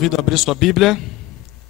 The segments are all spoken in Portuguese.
convido a abrir sua Bíblia,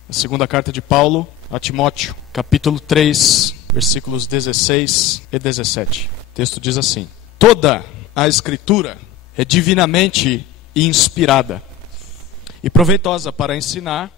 a segunda carta de Paulo a Timóteo, capítulo 3, versículos 16 e 17. O texto diz assim: Toda a Escritura é divinamente inspirada e proveitosa para ensinar,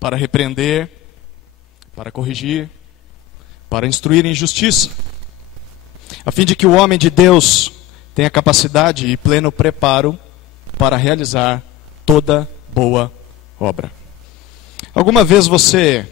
para repreender, para corrigir, para instruir em justiça, a fim de que o homem de Deus tenha capacidade e pleno preparo para realizar toda boa obra. Alguma vez você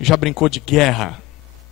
já brincou de guerra?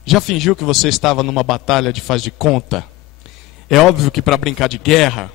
Já fingiu que você estava numa batalha de faz de conta? É óbvio que para brincar de guerra,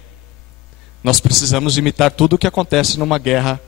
nós precisamos imitar tudo o que acontece numa guerra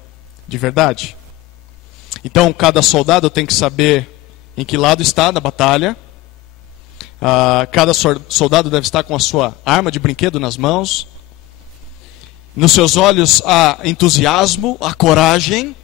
de verdade. Então, cada soldado tem que saber em que lado está da batalha. Uh, cada soldado deve estar com a sua arma de brinquedo nas mãos. Nos seus olhos há entusiasmo, há coragem.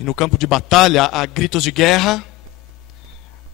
E no campo de batalha há gritos de guerra,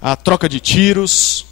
há troca de tiros.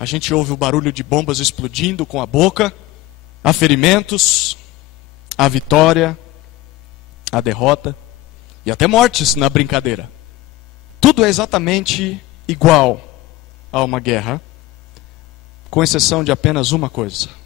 A gente ouve o barulho de bombas explodindo com a boca. Há ferimentos, há vitória, há derrota e até mortes na brincadeira. Tudo é exatamente igual a uma guerra, com exceção de apenas uma coisa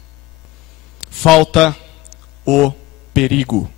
falta o perigo.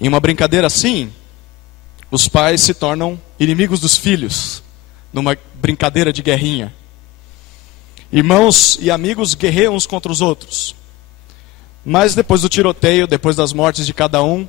Em uma brincadeira assim, os pais se tornam inimigos dos filhos, numa brincadeira de guerrinha. Irmãos e amigos guerreiam uns contra os outros. Mas depois do tiroteio, depois das mortes de cada um,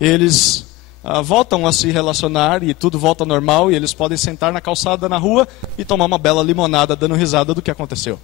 eles ah, voltam a se relacionar e tudo volta ao normal e eles podem sentar na calçada na rua e tomar uma bela limonada dando risada do que aconteceu.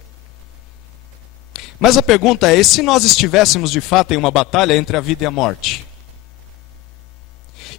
Mas a pergunta é: se nós estivéssemos de fato em uma batalha entre a vida e a morte?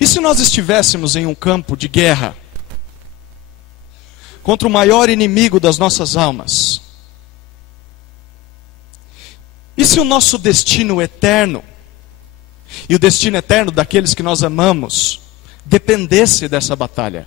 E se nós estivéssemos em um campo de guerra contra o maior inimigo das nossas almas? E se o nosso destino eterno e o destino eterno daqueles que nós amamos dependesse dessa batalha?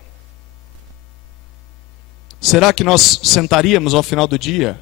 Será que nós sentaríamos ao final do dia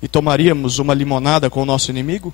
e tomaríamos uma limonada com o nosso inimigo?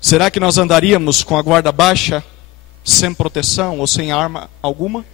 Será que nós andaríamos com a guarda baixa, sem proteção ou sem arma alguma?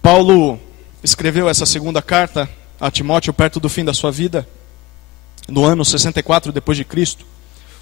Paulo escreveu essa segunda carta a Timóteo perto do fim da sua vida, no ano 64 depois de Cristo.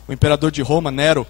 O imperador de Roma, Nero,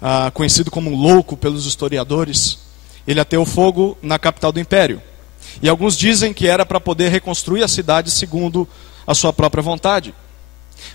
ah, conhecido como um louco pelos historiadores, ele ateou fogo na capital do império. E alguns dizem que era para poder reconstruir a cidade segundo a sua própria vontade.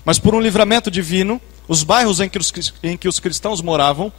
Mas por um livramento divino, os bairros em que os, em que os cristãos moravam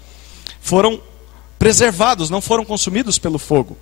foram preservados, não foram consumidos pelo fogo.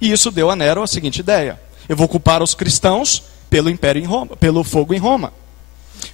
E isso deu a Nero a seguinte ideia: eu vou culpar os cristãos pelo império em Roma, pelo fogo em Roma.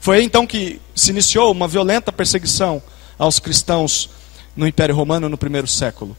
Foi então que se iniciou uma violenta perseguição aos cristãos no Império Romano no primeiro século.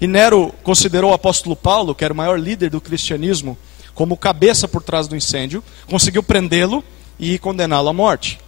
E Nero considerou o apóstolo Paulo, que era o maior líder do cristianismo, como cabeça por trás do incêndio, conseguiu prendê-lo e condená-lo à morte.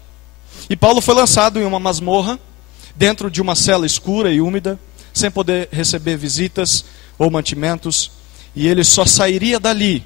E Paulo foi lançado em uma masmorra, dentro de uma cela escura e úmida, sem poder receber visitas ou mantimentos, e ele só sairia dali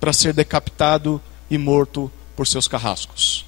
para ser decapitado e morto por seus carrascos.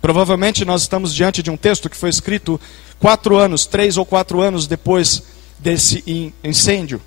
Provavelmente nós estamos diante de um texto que foi escrito quatro anos, três ou quatro anos depois desse incêndio.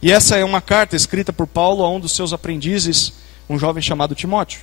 E essa é uma carta escrita por Paulo a um dos seus aprendizes, um jovem chamado Timóteo.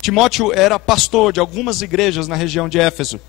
Timóteo era pastor de algumas igrejas na região de Éfeso.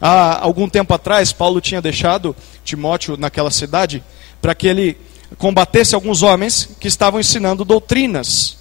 Há algum tempo atrás, Paulo tinha deixado Timóteo naquela cidade para que ele combatesse alguns homens que estavam ensinando doutrinas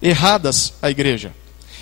erradas à igreja.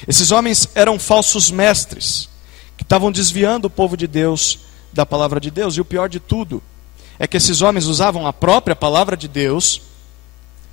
Esses homens eram falsos mestres que estavam desviando o povo de Deus da palavra de Deus. E o pior de tudo é que esses homens usavam a própria palavra de Deus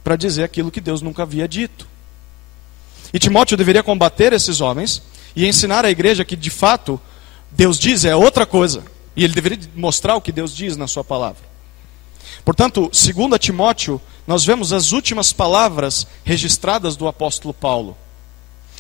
para dizer aquilo que Deus nunca havia dito. E Timóteo deveria combater esses homens e ensinar à igreja que de fato Deus diz é outra coisa. E ele deveria mostrar o que Deus diz na sua palavra. Portanto, segundo Timóteo, nós vemos as últimas palavras registradas do apóstolo Paulo.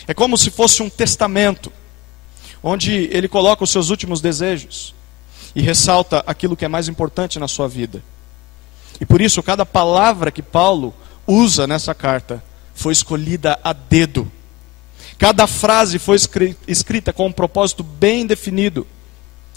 É como se fosse um testamento, onde ele coloca os seus últimos desejos e ressalta aquilo que é mais importante na sua vida. E por isso, cada palavra que Paulo usa nessa carta foi escolhida a dedo. Cada frase foi escrita com um propósito bem definido.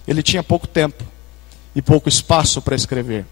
Ele tinha pouco tempo e pouco espaço para escrever.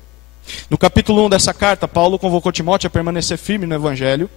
No capítulo 1 dessa carta, Paulo convocou Timóteo a permanecer firme no evangelho,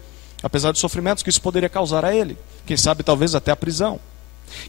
apesar dos sofrimentos que isso poderia causar a ele, quem sabe talvez até a prisão.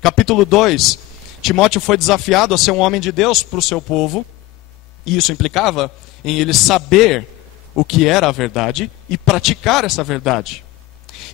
Capítulo 2, Timóteo foi desafiado a ser um homem de Deus para o seu povo, e isso implicava em ele saber o que era a verdade e praticar essa verdade.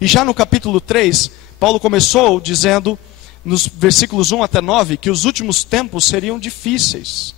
E já no capítulo 3, Paulo começou dizendo, nos versículos 1 até 9, que os últimos tempos seriam difíceis.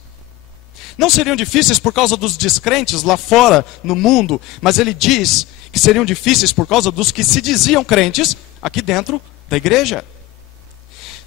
Não seriam difíceis por causa dos descrentes lá fora no mundo, mas ele diz que seriam difíceis por causa dos que se diziam crentes aqui dentro da igreja.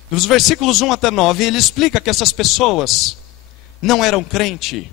Nos versículos 1 até 9, ele explica que essas pessoas não eram crente,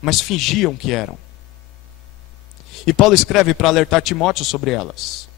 mas fingiam que eram. E Paulo escreve para alertar Timóteo sobre elas.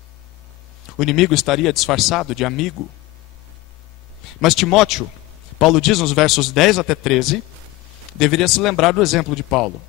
O inimigo estaria disfarçado de amigo. Mas Timóteo, Paulo diz nos versos 10 até 13, deveria se lembrar do exemplo de Paulo.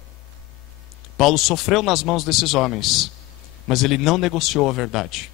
Paulo sofreu nas mãos desses homens, mas ele não negociou a verdade.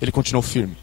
Ele continuou firme.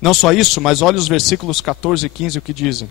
Não só isso, mas olhe os versículos 14 e 15 o que dizem.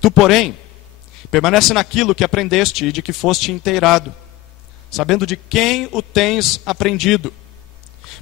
Tu, porém, permanece naquilo que aprendeste e de que foste inteirado, sabendo de quem o tens aprendido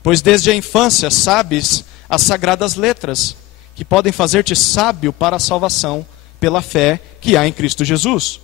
Pois desde a infância sabes as sagradas letras, que podem fazer-te sábio para a salvação pela fé que há em Cristo Jesus.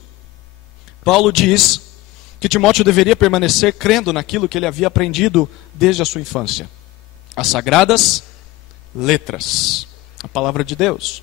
Paulo diz que Timóteo deveria permanecer crendo naquilo que ele havia aprendido desde a sua infância. As sagradas letras, a palavra de Deus.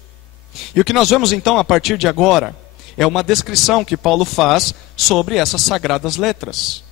E o que nós vemos então a partir de agora é uma descrição que Paulo faz sobre essas sagradas letras.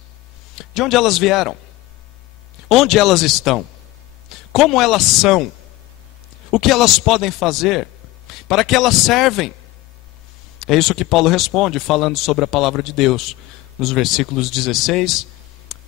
De onde elas vieram? Onde elas estão? Como elas são? O que elas podem fazer? Para que elas servem? É isso que Paulo responde, falando sobre a palavra de Deus, nos versículos 16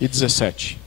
e 17.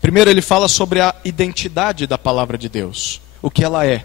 Primeiro, ele fala sobre a identidade da palavra de Deus, o que ela é,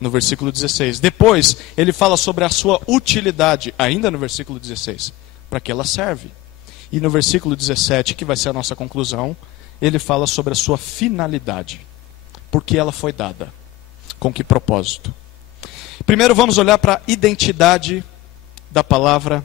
no versículo 16. Depois, ele fala sobre a sua utilidade, ainda no versículo 16, para que ela serve. E no versículo 17, que vai ser a nossa conclusão, ele fala sobre a sua finalidade. Por que ela foi dada? Com que propósito? Primeiro vamos olhar para a identidade da palavra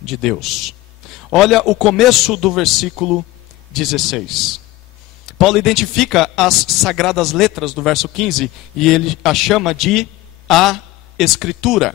de Deus. Olha o começo do versículo 16. Paulo identifica as sagradas letras do verso 15 e ele a chama de a Escritura.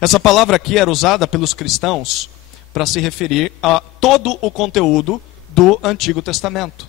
Essa palavra aqui era usada pelos cristãos para se referir a todo o conteúdo do Antigo Testamento.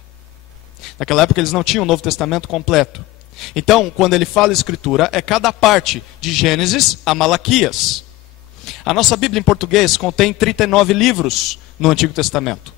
Naquela época eles não tinham o Novo Testamento completo. Então, quando ele fala escritura, é cada parte de Gênesis a Malaquias. A nossa Bíblia em português contém 39 livros no Antigo Testamento.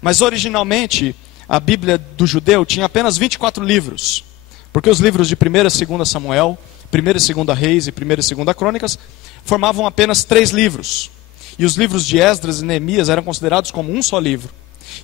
Mas originalmente, a Bíblia do judeu tinha apenas 24 livros. Porque os livros de 1 e 2 Samuel, 1 e 2 Reis e 1 e 2 Crônicas formavam apenas três livros. E os livros de Esdras e Neemias eram considerados como um só livro.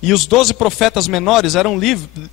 E os doze profetas menores eram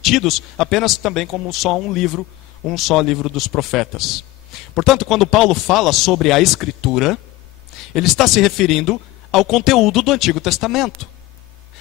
tidos apenas também como só um livro, um só livro dos profetas. Portanto, quando Paulo fala sobre a Escritura, ele está se referindo ao conteúdo do Antigo Testamento,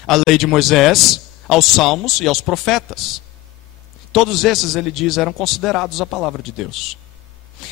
a lei de Moisés, aos Salmos e aos profetas. Todos esses, ele diz, eram considerados a palavra de Deus.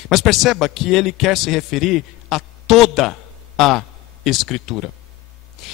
Mas perceba que ele quer se referir a toda a Escritura.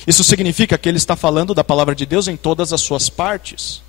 Isso significa que ele está falando da palavra de Deus em todas as suas partes.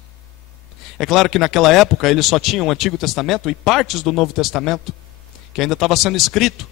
É claro que naquela época ele só tinha o Antigo Testamento e partes do Novo Testamento, que ainda estava sendo escrito.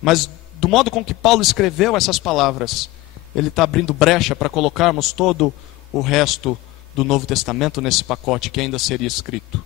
Mas do modo com que Paulo escreveu essas palavras, ele está abrindo brecha para colocarmos todo o resto do Novo Testamento nesse pacote que ainda seria escrito.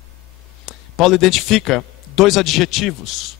Paulo identifica dois adjetivos,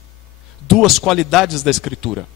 duas qualidades da Escritura,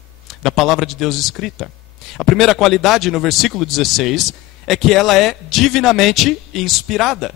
da palavra de Deus escrita. A primeira qualidade, no versículo 16, é que ela é divinamente inspirada,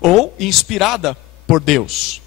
ou inspirada por Deus.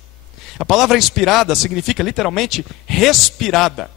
A palavra inspirada significa literalmente respirada,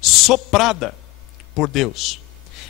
soprada por Deus.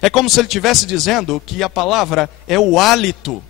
É como se ele estivesse dizendo que a palavra é o hálito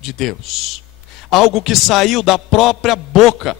de Deus, algo que saiu da própria boca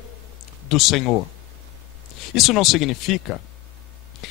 do Senhor. Isso não significa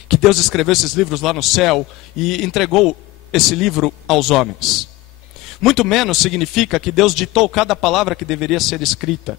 que Deus escreveu esses livros lá no céu e entregou esse livro aos homens. Muito menos significa que Deus ditou cada palavra que deveria ser escrita.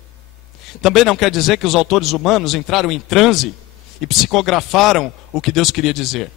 Também não quer dizer que os autores humanos entraram em transe e psicografaram o que Deus queria dizer.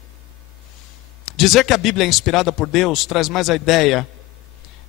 Dizer que a Bíblia é inspirada por Deus traz mais a ideia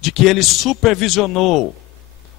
de que ele supervisionou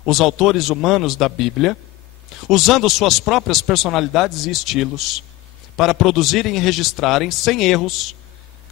os autores humanos da Bíblia, usando suas próprias personalidades e estilos, para produzirem e registrarem, sem erros,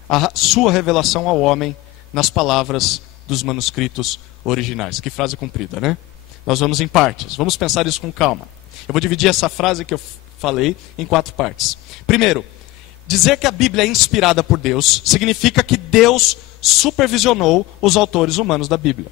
a sua revelação ao homem nas palavras dos manuscritos originais. Que frase comprida, né? Nós vamos em partes. Vamos pensar isso com calma. Eu vou dividir essa frase que eu falei em quatro partes. Primeiro, dizer que a Bíblia é inspirada por Deus significa que Deus supervisionou os autores humanos da Bíblia.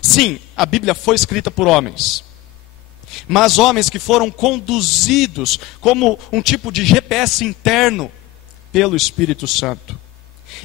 Sim, a Bíblia foi escrita por homens. Mas homens que foram conduzidos como um tipo de GPS interno pelo Espírito Santo.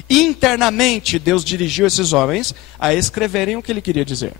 Internamente, Deus dirigiu esses homens a escreverem o que ele queria dizer.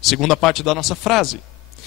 Segunda parte da nossa frase.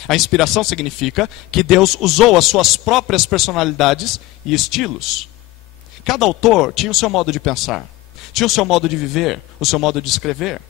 A inspiração significa que Deus usou as suas próprias personalidades e estilos. Cada autor tinha o seu modo de pensar, tinha o seu modo de viver, o seu modo de escrever.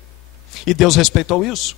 E Deus respeitou isso.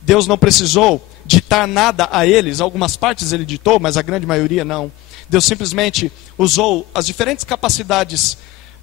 Deus não precisou ditar nada a eles, algumas partes ele ditou, mas a grande maioria não. Deus simplesmente usou as diferentes capacidades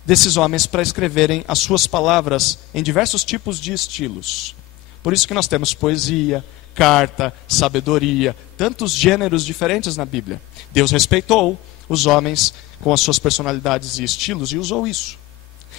desses homens para escreverem as suas palavras em diversos tipos de estilos. Por isso que nós temos poesia, carta, sabedoria, tantos gêneros diferentes na Bíblia. Deus respeitou os homens com as suas personalidades e estilos e usou isso.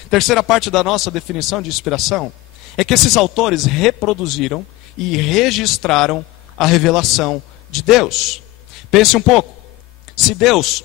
Terceira parte da nossa definição de inspiração é que esses autores reproduziram e registraram a revelação de Deus. Pense um pouco. Se Deus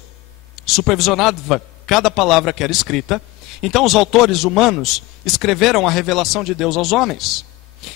supervisionava cada palavra que era escrita, então os autores humanos escreveram a revelação de Deus aos homens.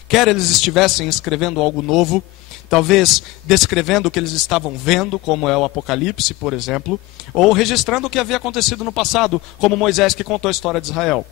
Quer eles estivessem escrevendo algo novo, talvez descrevendo o que eles estavam vendo, como é o Apocalipse, por exemplo, ou registrando o que havia acontecido no passado, como Moisés que contou a história de Israel.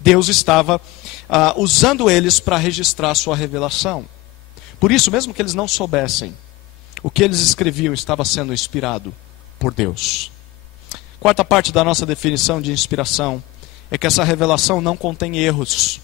Deus estava ah, usando eles para registrar sua revelação. Por isso, mesmo que eles não soubessem, o que eles escreviam estava sendo inspirado por Deus. Quarta parte da nossa definição de inspiração é que essa revelação não contém erros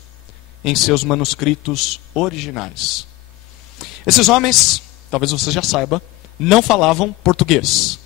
em seus manuscritos originais. Esses homens, talvez você já saiba, não falavam português.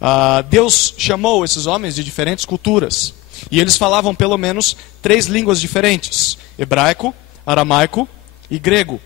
Ah, Deus chamou esses homens de diferentes culturas. E eles falavam pelo menos três línguas diferentes: hebraico, aramaico e grego.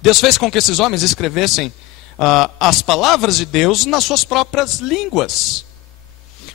Deus fez com que esses homens escrevessem uh, as palavras de Deus nas suas próprias línguas.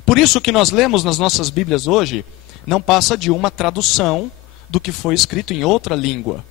Por isso o que nós lemos nas nossas Bíblias hoje não passa de uma tradução do que foi escrito em outra língua.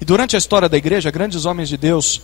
E durante a história da igreja, grandes homens de Deus,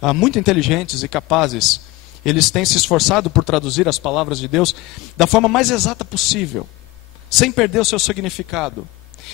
uh, muito inteligentes e capazes, eles têm se esforçado por traduzir as palavras de Deus da forma mais exata possível, sem perder o seu significado.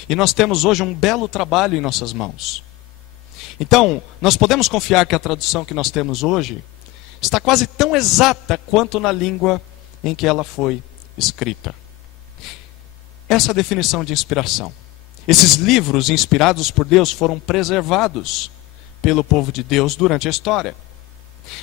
E nós temos hoje um belo trabalho em nossas mãos. Então, nós podemos confiar que a tradução que nós temos hoje está quase tão exata quanto na língua em que ela foi escrita. Essa é a definição de inspiração. Esses livros inspirados por Deus foram preservados pelo povo de Deus durante a história.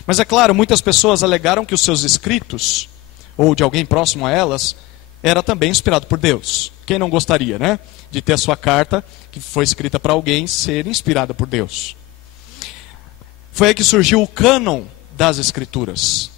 Mas é claro, muitas pessoas alegaram que os seus escritos, ou de alguém próximo a elas, era também inspirado por Deus. Quem não gostaria, né? De ter a sua carta, que foi escrita para alguém, ser inspirada por Deus. Foi aí que surgiu o cânon das Escrituras.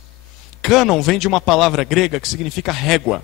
Cânon vem de uma palavra grega que significa régua.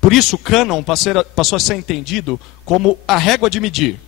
Por isso, cânon passou a ser entendido como a régua de medir,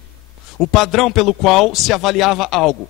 o padrão pelo qual se avaliava algo.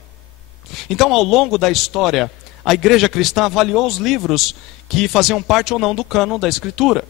Então, ao longo da história, a igreja cristã avaliou os livros que faziam parte ou não do cânon da Escritura.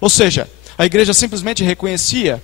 Ou seja, a igreja simplesmente reconhecia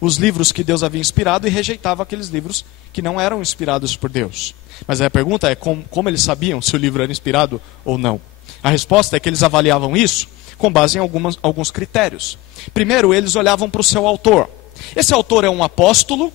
os livros que Deus havia inspirado e rejeitava aqueles livros que não eram inspirados por Deus. Mas a pergunta é como, como eles sabiam se o livro era inspirado ou não? A resposta é que eles avaliavam isso com base em algumas, alguns critérios. Primeiro, eles olhavam para o seu autor. Esse autor é um apóstolo,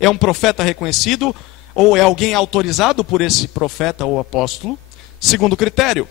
é um profeta reconhecido, ou é alguém autorizado por esse profeta ou apóstolo. Segundo critério,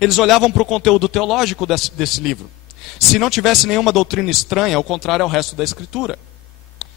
eles olhavam para o conteúdo teológico desse, desse livro. Se não tivesse nenhuma doutrina estranha, ao contrário ao resto da Escritura.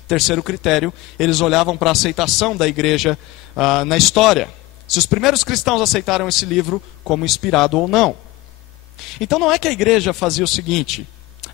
Terceiro critério, eles olhavam para a aceitação da igreja ah, na história. Se os primeiros cristãos aceitaram esse livro como inspirado ou não. Então não é que a igreja fazia o seguinte: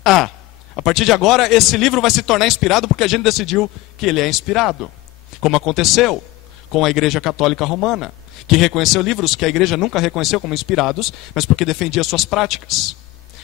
ah, a partir de agora esse livro vai se tornar inspirado porque a gente decidiu que ele é inspirado. Como aconteceu com a Igreja Católica Romana. que reconheceu livros que a igreja nunca reconheceu como inspirados, mas porque defendia suas práticas.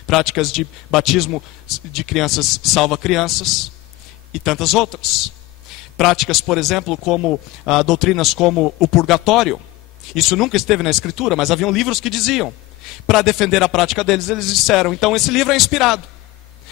Práticas de batismo de crianças salva crianças e tantas outras. Práticas, por exemplo, como ah, doutrinas como o purgatório. Isso nunca esteve na escritura, mas haviam livros que diziam. Para defender a prática deles, eles disseram: então esse livro é inspirado.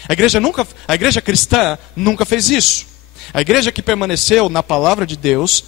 A igreja nunca, a igreja cristã nunca fez isso. A igreja que permaneceu na palavra de Deus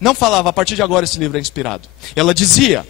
não falava a partir de agora esse livro é inspirado. Ela dizia: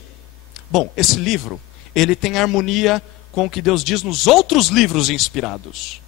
bom, esse livro ele tem harmonia com o que Deus diz nos outros livros inspirados.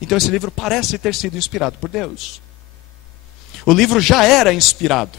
Então esse livro parece ter sido inspirado por Deus. O livro já era inspirado.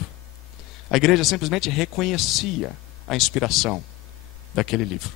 A igreja simplesmente reconhecia a inspiração daquele livro.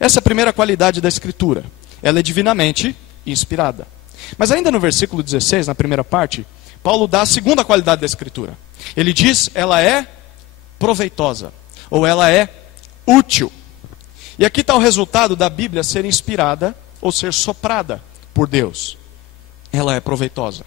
Essa é a primeira qualidade da escritura. Ela é divinamente inspirada. Mas ainda no versículo 16, na primeira parte, Paulo dá a segunda qualidade da escritura. Ele diz: ela é proveitosa, ou ela é útil. E aqui está o resultado da Bíblia ser inspirada ou ser soprada por Deus. Ela é proveitosa,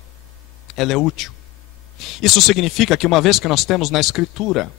ela é útil. Isso significa que uma vez que nós temos na Escritura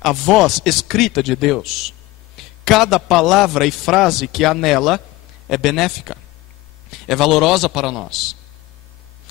a voz escrita de Deus, cada palavra e frase que há nela é benéfica é valorosa para nós.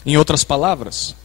Em outras palavras,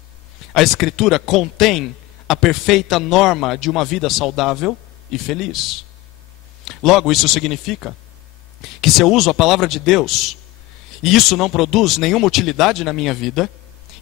a Escritura contém a perfeita norma de uma vida saudável e feliz. Logo, isso significa que se eu uso a palavra de Deus e isso não produz nenhuma utilidade na minha vida,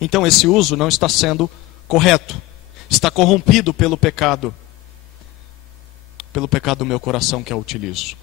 então esse uso não está sendo correto, está corrompido pelo pecado, pelo pecado do meu coração que eu utilizo.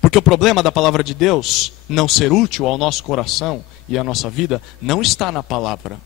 Porque o problema da palavra de Deus não ser útil ao nosso coração e à nossa vida não está na palavra.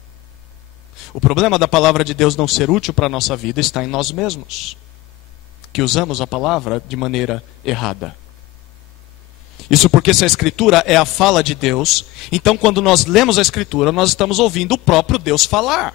O problema da palavra de Deus não ser útil para a nossa vida está em nós mesmos, que usamos a palavra de maneira errada. Isso porque se a Escritura é a fala de Deus, então quando nós lemos a Escritura, nós estamos ouvindo o próprio Deus falar.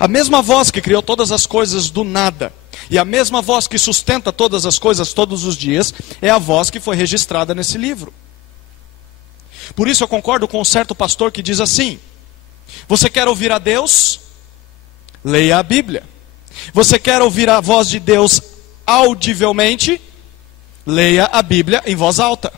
A mesma voz que criou todas as coisas do nada, e a mesma voz que sustenta todas as coisas todos os dias, é a voz que foi registrada nesse livro. Por isso eu concordo com um certo pastor que diz assim: Você quer ouvir a Deus? Leia a Bíblia. Você quer ouvir a voz de Deus audivelmente? Leia a Bíblia em voz alta.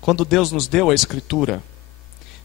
Quando Deus nos deu a Escritura,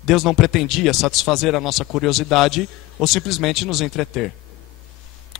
Deus não pretendia satisfazer a nossa curiosidade ou simplesmente nos entreter.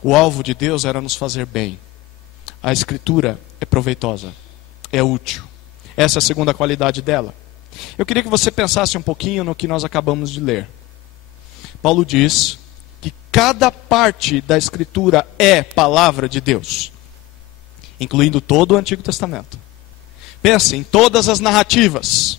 O alvo de Deus era nos fazer bem. A Escritura é proveitosa, é útil. Essa é a segunda qualidade dela. Eu queria que você pensasse um pouquinho no que nós acabamos de ler. Paulo diz que cada parte da Escritura é palavra de Deus, incluindo todo o Antigo Testamento. Pense em todas as narrativas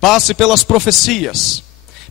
Passe pelas profecias,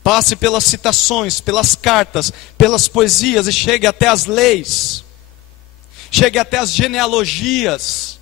passe pelas citações, pelas cartas, pelas poesias e chegue até as leis, chegue até as genealogias.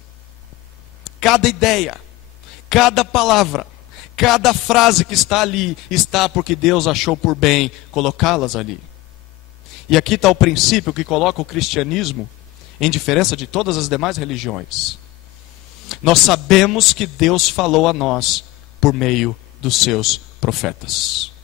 Cada ideia, cada palavra, cada frase que está ali, está porque Deus achou por bem colocá-las ali. E aqui está o princípio que coloca o cristianismo em diferença de todas as demais religiões. Nós sabemos que Deus falou a nós por meio dos seus profetas.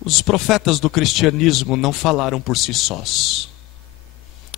Os profetas do cristianismo não falaram por si sós.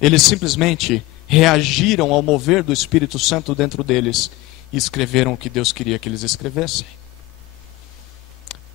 Eles simplesmente reagiram ao mover do Espírito Santo dentro deles e escreveram o que Deus queria que eles escrevessem.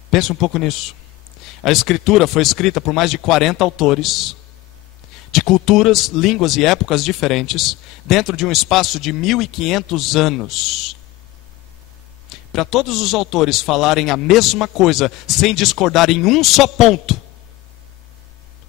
Pense um pouco nisso. A Escritura foi escrita por mais de 40 autores, de culturas, línguas e épocas diferentes, dentro de um espaço de 1500 anos para todos os autores falarem a mesma coisa, sem discordar em um só ponto,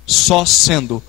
só sendo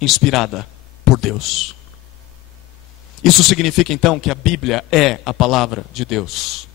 inspirada por Deus. Isso significa então que a Bíblia é a palavra de Deus.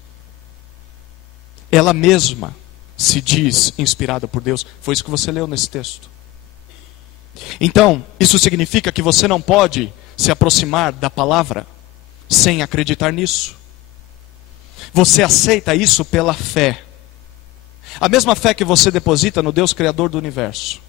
Ela mesma se diz inspirada por Deus. Foi isso que você leu nesse texto. Então, isso significa que você não pode se aproximar da palavra sem acreditar nisso. Você aceita isso pela fé. A mesma fé que você deposita no Deus Criador do universo.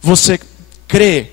Você crê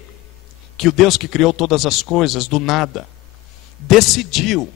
que o Deus que criou todas as coisas do nada decidiu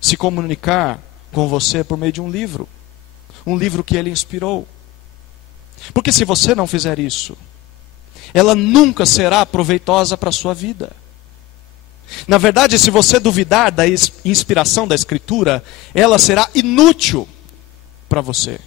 se comunicar com você por meio de um livro. Um livro que ele inspirou. Porque se você não fizer isso, ela nunca será proveitosa para a sua vida. Na verdade, se você duvidar da inspiração da Escritura, ela será inútil para você.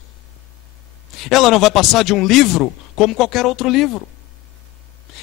Ela não vai passar de um livro como qualquer outro livro.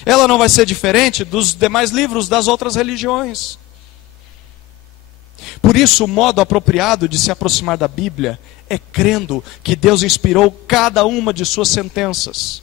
Ela não vai ser diferente dos demais livros das outras religiões. Por isso, o modo apropriado de se aproximar da Bíblia é crendo que Deus inspirou cada uma de suas sentenças.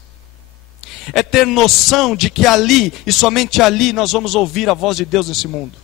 É ter noção de que ali e somente ali nós vamos ouvir a voz de Deus nesse mundo.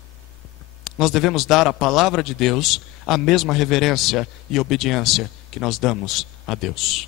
Nós devemos dar à palavra de Deus a mesma reverência e obediência que nós damos a Deus.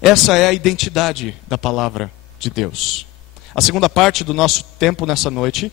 Essa é a identidade da palavra de Deus. A segunda parte do nosso tempo nessa noite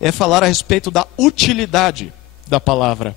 é falar a respeito da utilidade da palavra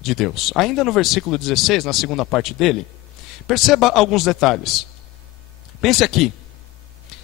de Deus. Ainda no versículo 16, na segunda parte dele, perceba alguns detalhes. Pense aqui.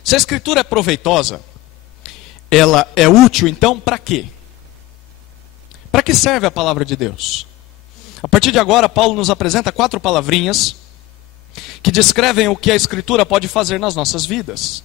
Se a escritura é proveitosa, ela é útil, então para quê? Para que serve a palavra de Deus? A partir de agora, Paulo nos apresenta quatro palavrinhas que descrevem o que a escritura pode fazer nas nossas vidas.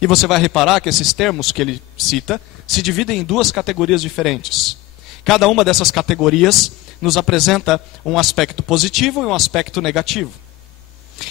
E você vai reparar que esses termos que ele cita se dividem em duas categorias diferentes. Cada uma dessas categorias nos apresenta um aspecto positivo e um aspecto negativo.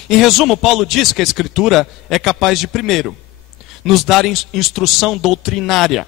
Em resumo, Paulo diz que a Escritura é capaz de, primeiro, nos dar instrução doutrinária,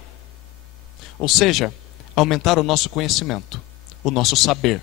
ou seja, aumentar o nosso conhecimento, o nosso saber.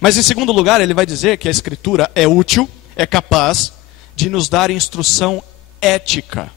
Mas, em segundo lugar, ele vai dizer que a Escritura é útil, é capaz de nos dar instrução ética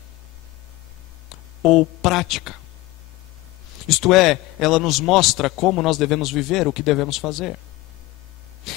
ou prática. Isto é, ela nos mostra como nós devemos viver, o que devemos fazer.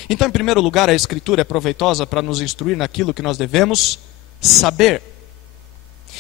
Então, em primeiro lugar, a Escritura é proveitosa para nos instruir naquilo que nós devemos saber.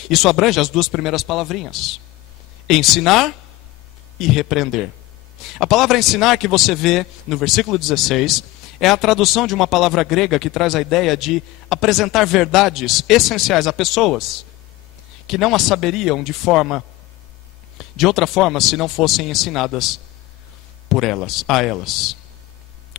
Isso abrange as duas primeiras palavrinhas: ensinar e repreender. A palavra ensinar que você vê no versículo 16 é a tradução de uma palavra grega que traz a ideia de apresentar verdades essenciais a pessoas que não as saberiam de forma de outra forma se não fossem ensinadas por elas, a elas.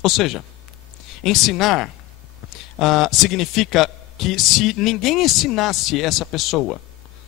Ou seja, ensinar ah, significa que se ninguém ensinasse essa pessoa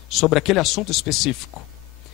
sobre aquele assunto específico,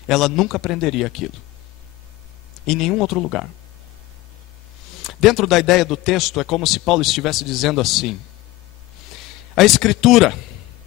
ela nunca aprenderia aquilo. Em nenhum outro lugar. Dentro da ideia do texto, é como se Paulo estivesse dizendo assim: a Escritura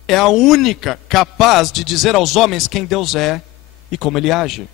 é a única capaz de dizer aos homens quem Deus é e como ele age.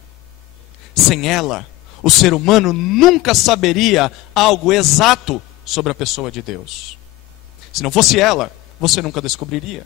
Sem ela, o ser humano nunca saberia algo exato sobre a pessoa de Deus. Se não fosse ela, você nunca descobriria.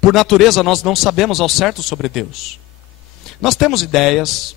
Por natureza, nós não sabemos ao certo sobre Deus. Nós temos ideias,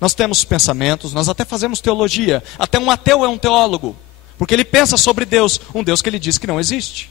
nós temos pensamentos, nós até fazemos teologia. Até um ateu é um teólogo, porque ele pensa sobre Deus, um Deus que ele diz que não existe.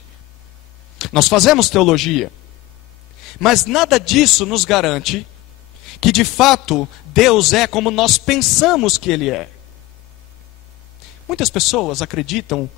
Nós fazemos teologia. Mas nada disso nos garante que de fato Deus é como nós pensamos que Ele é. Muitas pessoas acreditam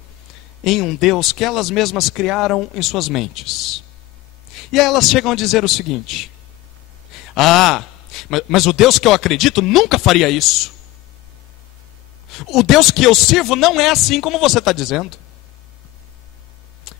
em um Deus que elas mesmas criaram em suas mentes. E aí elas chegam a dizer o seguinte: Ah, mas, mas o Deus que eu acredito nunca faria isso. O Deus que eu sirvo não é assim como você está dizendo.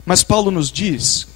Mas Paulo nos diz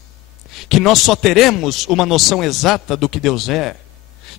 que nós só teremos uma noção exata do que Deus é,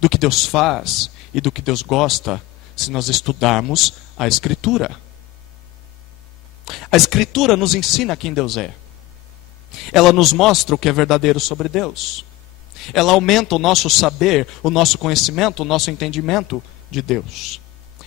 do que Deus faz e do que Deus gosta se nós estudarmos a Escritura. A Escritura nos ensina quem Deus é. Ela nos mostra o que é verdadeiro sobre Deus. Ela aumenta o nosso saber, o nosso conhecimento, o nosso entendimento de Deus.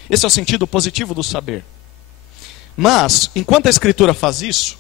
Esse é o sentido positivo do saber. Mas, enquanto a Escritura faz isso,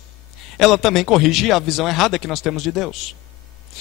ela também corrige a visão errada que nós temos de Deus.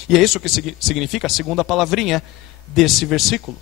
E é isso que significa a segunda palavrinha desse versículo: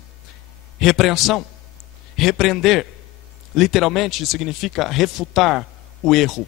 repreensão. Repreender, literalmente, significa refutar o erro.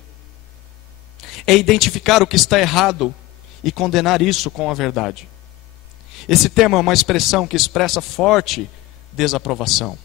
É identificar o que está errado e condenar isso com a verdade. Esse termo é uma expressão que expressa forte desaprovação.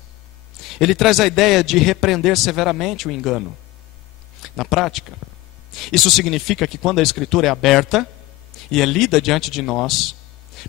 Ele traz a ideia de repreender severamente o engano. Na prática, isso significa que quando a Escritura é aberta e é lida diante de nós,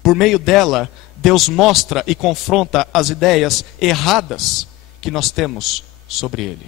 por meio dela, Deus mostra e confronta as ideias erradas que nós temos sobre Ele.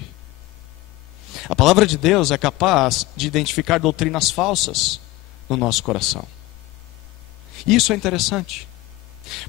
A palavra de Deus é capaz de identificar doutrinas falsas no nosso coração. E isso é interessante,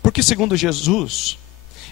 porque, segundo Jesus,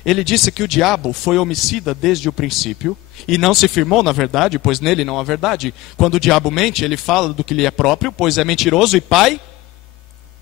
Ele disse que o diabo foi homicida desde o princípio e não se firmou na verdade, pois nele não há verdade. Quando o diabo mente, ele fala do que lhe é próprio, pois é mentiroso e pai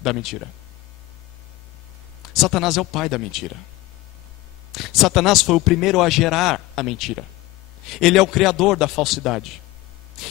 da mentira. Satanás é o pai da mentira. Satanás foi o primeiro a gerar a mentira. Ele é o criador da falsidade.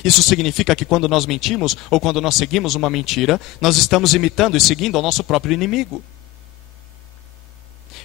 Isso significa que quando nós mentimos ou quando nós seguimos uma mentira, nós estamos imitando e seguindo ao nosso próprio inimigo.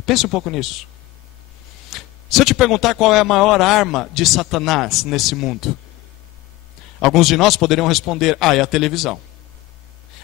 Pense um pouco nisso. Se eu te perguntar qual é a maior arma de Satanás nesse mundo, alguns de nós poderiam responder: ah, é a televisão.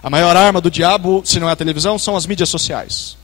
A maior arma do diabo, se não é a televisão, são as mídias sociais.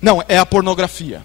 Não, é a pornografia.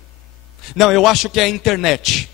Não, eu acho que é a internet.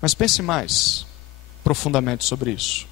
Mas pense mais profundamente sobre isso.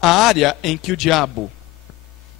A área em que o diabo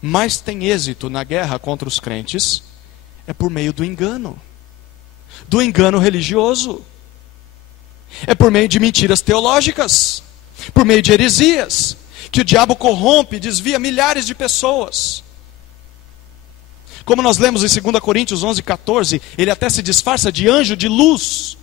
mais tem êxito na guerra contra os crentes é por meio do engano do engano religioso. É por meio de mentiras teológicas, por meio de heresias, que o diabo corrompe, desvia milhares de pessoas. Como nós lemos em 2 Coríntios 11, 14, ele até se disfarça de anjo de luz.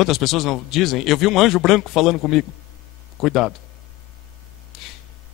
Quantas pessoas não dizem? Eu vi um anjo branco falando comigo. Cuidado.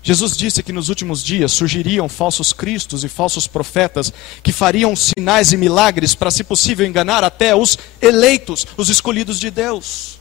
Jesus disse que nos últimos dias surgiriam falsos cristos e falsos profetas que fariam sinais e milagres para, se possível, enganar até os eleitos, os escolhidos de Deus.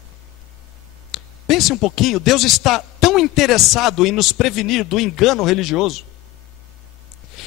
Pense um pouquinho, Deus está tão interessado em nos prevenir do engano religioso,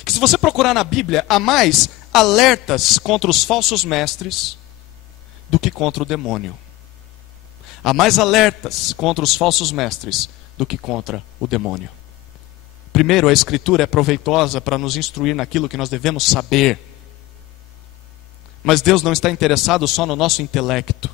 que se você procurar na Bíblia, há mais alertas contra os falsos mestres do que contra o demônio. Há mais alertas contra os falsos mestres do que contra o demônio. Primeiro, a Escritura é proveitosa para nos instruir naquilo que nós devemos saber. Mas Deus não está interessado só no nosso intelecto.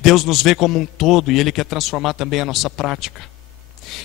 Deus nos vê como um todo e Ele quer transformar também a nossa prática.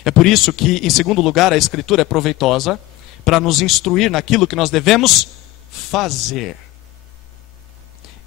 É por isso que, em segundo lugar, a Escritura é proveitosa para nos instruir naquilo que nós devemos fazer.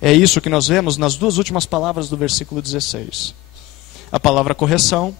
É isso que nós vemos nas duas últimas palavras do versículo 16: a palavra correção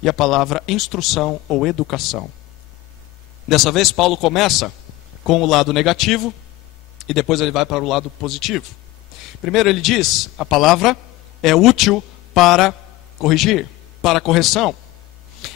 e a palavra instrução ou educação. Dessa vez, Paulo começa com o lado negativo e depois ele vai para o lado positivo. Primeiro, ele diz: a palavra é útil para corrigir, para correção.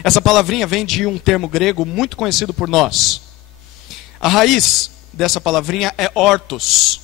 Essa palavrinha vem de um termo grego muito conhecido por nós. A raiz dessa palavrinha é ortos,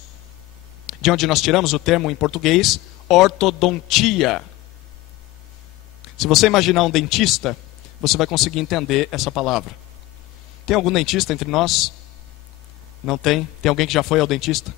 de onde nós tiramos o termo em português ortodontia, se você imaginar um dentista, você vai conseguir entender essa palavra. Tem algum dentista entre nós? Não tem? Tem alguém que já foi ao dentista?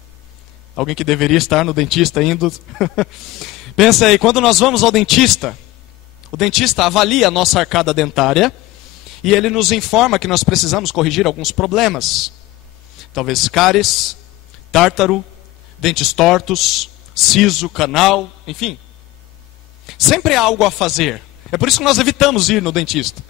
Alguém que deveria estar no dentista indo? Pensa aí, quando nós vamos ao dentista, o dentista avalia a nossa arcada dentária e ele nos informa que nós precisamos corrigir alguns problemas. Talvez cáries, tártaro, dentes tortos, siso, canal, enfim. Sempre há algo a fazer. É por isso que nós evitamos ir no dentista.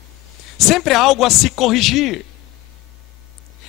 Sempre há algo a se corrigir.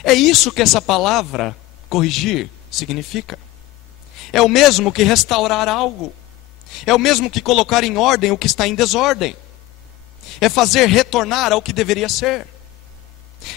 É isso que essa palavra corrigir significa. É o mesmo que restaurar algo. É o mesmo que colocar em ordem o que está em desordem. É fazer retornar ao que deveria ser.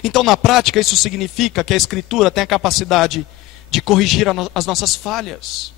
Então, na prática, isso significa que a Escritura tem a capacidade de corrigir as nossas falhas,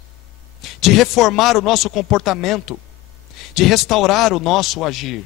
de reformar o nosso comportamento de restaurar o nosso agir.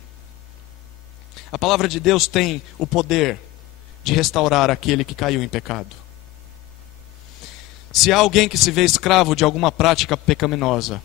A palavra de Deus tem o poder de restaurar aquele que caiu em pecado. Se há alguém que se vê escravo de alguma prática pecaminosa,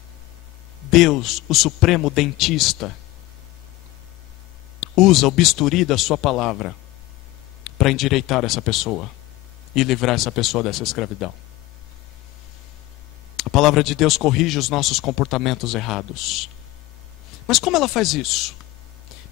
Deus, o supremo dentista, usa o bisturi da sua palavra para endireitar essa pessoa e livrar essa pessoa dessa escravidão. A palavra de Deus corrige os nossos comportamentos errados. Mas como ela faz isso?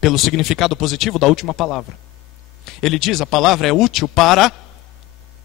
Pelo significado positivo da última palavra. Ele diz: a palavra é útil para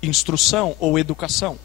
instrução ou educação.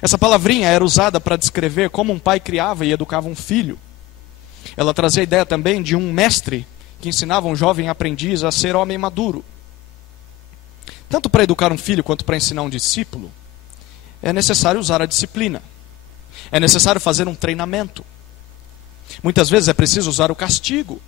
Essa palavrinha era usada para descrever como um pai criava e educava um filho. Ela trazia a ideia também de um mestre que ensinava um jovem aprendiz a ser homem maduro. Tanto para educar um filho quanto para ensinar um discípulo, é necessário usar a disciplina. É necessário fazer um treinamento. Muitas vezes é preciso usar o castigo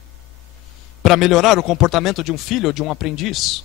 para melhorar o comportamento de um filho ou de um aprendiz.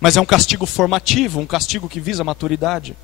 Mas é um castigo formativo, um castigo que visa a maturidade.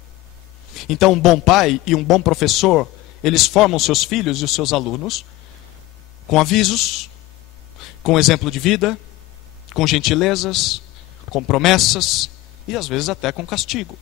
Então, um bom pai e um bom professor, eles formam seus filhos e os seus alunos com avisos, com exemplo de vida, com gentilezas, com promessas e às vezes até com castigo.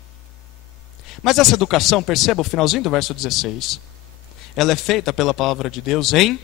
Mas essa educação, perceba o finalzinho do verso 16, ela é feita pela palavra de Deus em.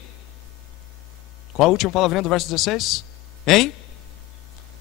Qual a última palavrinha do verso 16? Em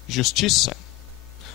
justiça.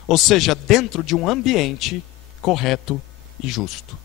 Ou seja, dentro de um ambiente correto e justo.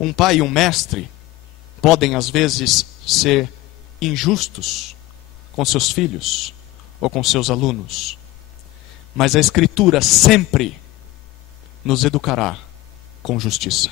Um pai e um mestre podem, às vezes, ser injustos com seus filhos ou com seus alunos, mas a Escritura sempre nos educará com justiça.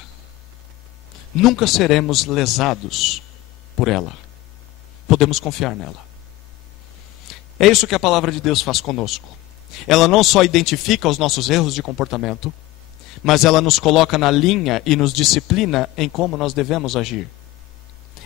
Nunca seremos lesados por ela. Podemos confiar nela. É isso que a palavra de Deus faz conosco. Ela não só identifica os nossos erros de comportamento, mas ela nos coloca na linha e nos disciplina em como nós devemos agir.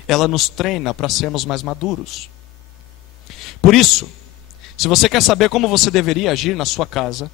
Ela nos treina para sermos mais maduros. Por isso, se você quer saber como você deveria agir na sua casa,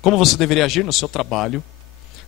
como você deveria agir no seu trabalho,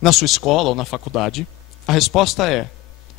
na sua escola ou na faculdade, a resposta é: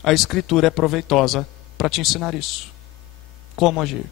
a Escritura é proveitosa para te ensinar isso. Como agir?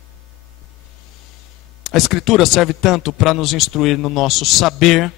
A Escritura serve tanto para nos instruir no nosso saber,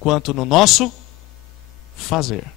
quanto no nosso fazer,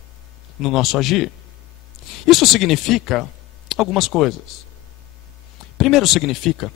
no nosso agir. Isso significa algumas coisas. Primeiro, significa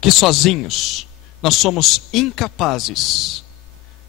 que sozinhos nós somos incapazes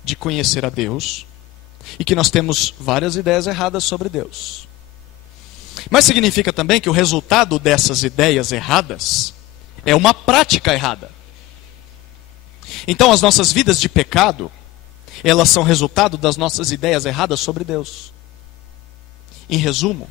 de conhecer a Deus e que nós temos várias ideias erradas sobre Deus. Mas significa também que o resultado dessas ideias erradas é uma prática errada. Então, as nossas vidas de pecado, elas são resultado das nossas ideias erradas sobre Deus. Em resumo,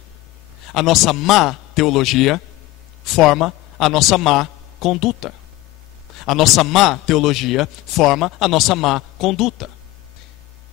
a nossa má teologia forma a nossa má conduta. A nossa má teologia forma a nossa má conduta.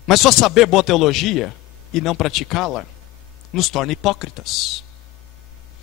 Mas só saber boa teologia e não praticá-la nos torna hipócritas.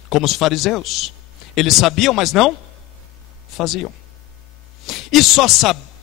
Como os fariseus. Eles sabiam, mas não faziam. E só,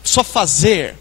só fazer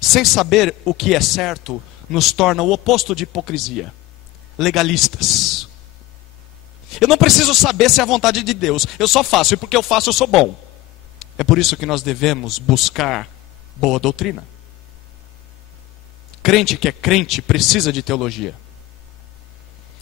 sem saber o que é certo nos torna o oposto de hipocrisia. Legalistas. Eu não preciso saber se é a vontade de Deus. Eu só faço, e porque eu faço, eu sou bom. É por isso que nós devemos buscar boa doutrina. Crente que é crente precisa de teologia.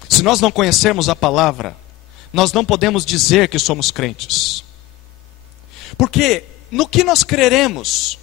Se nós não conhecermos a palavra, nós não podemos dizer que somos crentes. Porque no que nós creremos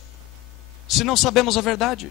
se não sabemos a verdade?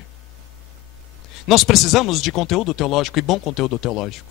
Nós precisamos de conteúdo teológico e bom conteúdo teológico.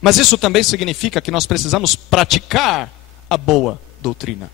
Mas isso também significa que nós precisamos praticar a boa doutrina.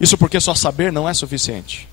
Isso porque só saber não é suficiente.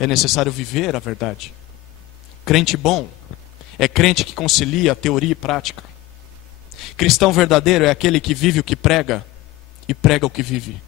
É necessário viver a verdade. Crente bom é crente que concilia teoria e prática. Cristão verdadeiro é aquele que vive o que prega e prega o que vive.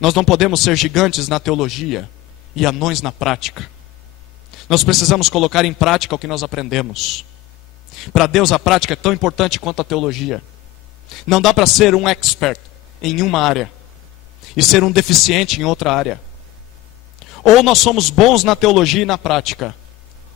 Nós não podemos ser gigantes na teologia e anões na prática. Nós precisamos colocar em prática o que nós aprendemos. Para Deus, a prática é tão importante quanto a teologia. Não dá para ser um expert em uma área e ser um deficiente em outra área. Ou nós somos bons na teologia e na prática,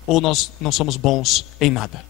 ou nós não somos bons em nada.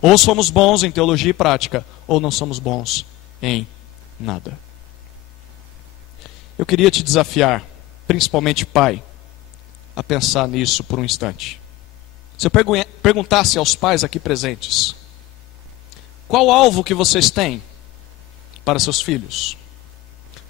Ou somos bons em teologia e prática, ou não somos bons em nada. Eu queria te desafiar, principalmente pai, a pensar nisso por um instante. Se eu perguntasse aos pais aqui presentes, qual alvo que vocês têm para seus filhos?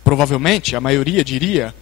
Provavelmente a maioria diria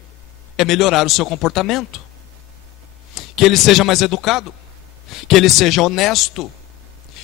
é melhorar o seu comportamento. Que ele seja mais educado, que ele seja honesto,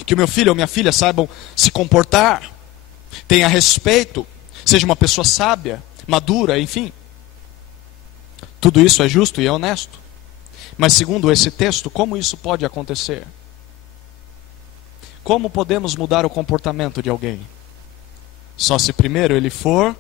que o meu filho ou minha filha saibam se comportar, tenha respeito, seja uma pessoa sábia, madura, enfim. Tudo isso é justo e é honesto. Mas segundo esse texto, como isso pode acontecer? Como podemos mudar o comportamento de alguém? Só se primeiro ele for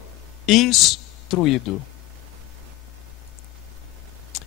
instruído.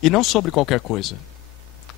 E não sobre qualquer coisa,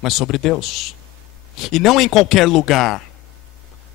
mas sobre Deus. E não em qualquer lugar,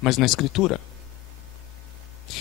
mas na Escritura.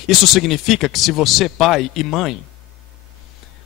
Isso significa que se você, pai e mãe,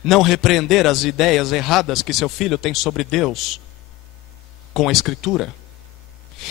não repreender as ideias erradas que seu filho tem sobre Deus com a Escritura,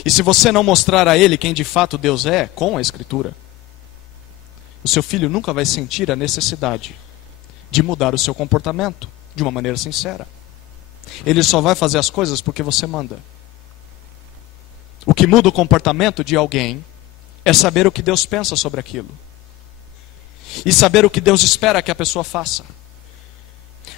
E se você não mostrar a ele quem de fato Deus é, com a Escritura, o seu filho nunca vai sentir a necessidade de mudar o seu comportamento de uma maneira sincera. Ele só vai fazer as coisas porque você manda. O que muda o comportamento de alguém é saber o que Deus pensa sobre aquilo. E saber o que Deus espera que a pessoa faça.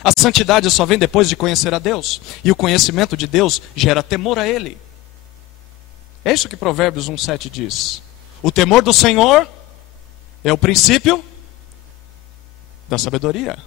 A santidade só vem depois de conhecer a Deus. E o conhecimento de Deus gera temor a Ele. É isso que Provérbios 1,7 diz. O temor do Senhor é o princípio da sabedoria.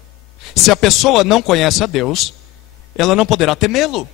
Se a pessoa não conhece a Deus, ela não poderá temê-lo.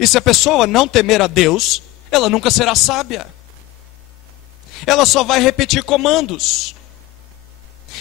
E se a pessoa não temer a Deus, ela nunca será sábia. Ela só vai repetir comandos.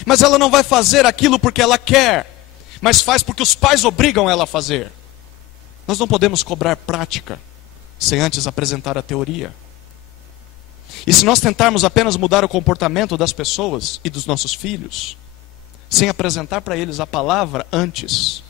Mas ela não vai fazer aquilo porque ela quer, mas faz porque os pais obrigam ela a fazer. Nós não podemos cobrar prática sem antes apresentar a teoria. E se nós tentarmos apenas mudar o comportamento das pessoas e dos nossos filhos, sem apresentar para eles a palavra antes,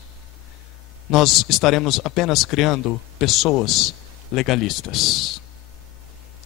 nós estaremos apenas criando pessoas legalistas,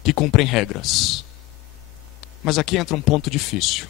que cumprem regras. Mas aqui entra um ponto difícil.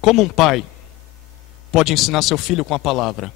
Como um pai pode ensinar seu filho com a palavra,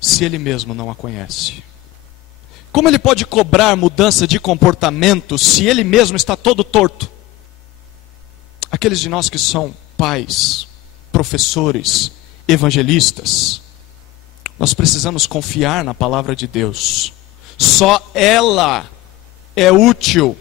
se ele mesmo não a conhece? Como ele pode cobrar mudança de comportamento se ele mesmo está todo torto? Aqueles de nós que são pais, professores, evangelistas, nós precisamos confiar na palavra de Deus. Só ela é útil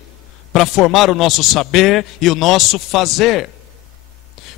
para formar o nosso saber e o nosso fazer.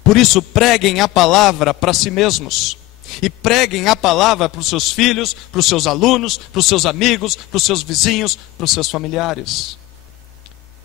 Por isso, preguem a palavra para si mesmos. E preguem a palavra para os seus filhos, para os seus alunos, para os seus amigos, para os seus vizinhos, para os seus familiares.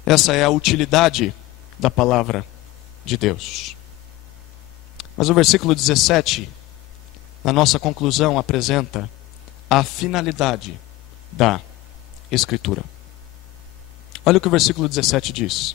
Essa é a utilidade da palavra de Deus. Mas o versículo 17, na nossa conclusão, apresenta a finalidade da Escritura. Olha o que o versículo 17 diz: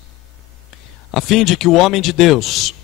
A fim de que o homem de Deus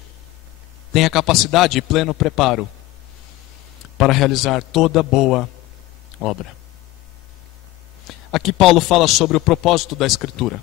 tenha capacidade e pleno preparo para realizar toda boa obra. Aqui Paulo fala sobre o propósito da Escritura.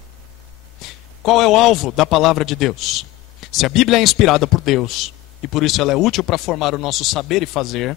Qual é o alvo da palavra de Deus? Se a Bíblia é inspirada por Deus, e por isso ela é útil para formar o nosso saber e fazer.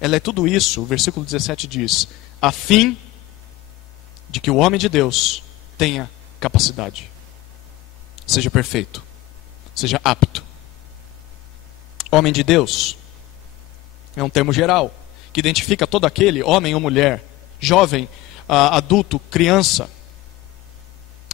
Ela é tudo isso, o versículo 17 diz, a fim de que o homem de Deus tenha capacidade, seja perfeito, seja apto. Homem de Deus é um termo geral que identifica todo aquele, homem ou mulher, jovem, adulto, criança,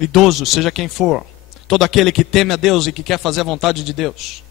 idoso, seja quem for, todo aquele que teme a Deus e que quer fazer a vontade de Deus.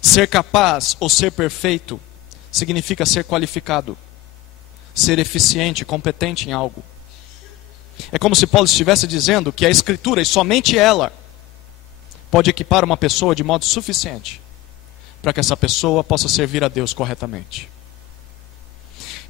Ser capaz ou ser perfeito significa ser qualificado, ser eficiente, competente em algo. É como se Paulo estivesse dizendo que a Escritura, e somente ela, pode equipar uma pessoa de modo suficiente para que essa pessoa possa servir a Deus corretamente.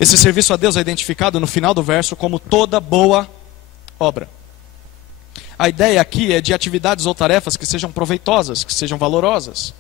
Esse serviço a Deus é identificado no final do verso como toda boa obra. A ideia aqui é de atividades ou tarefas que sejam proveitosas, que sejam valorosas.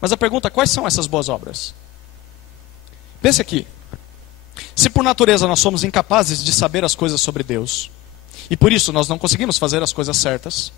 Mas a pergunta: quais são essas boas obras? Pense aqui. Se por natureza nós somos incapazes de saber as coisas sobre Deus, e por isso nós não conseguimos fazer as coisas certas,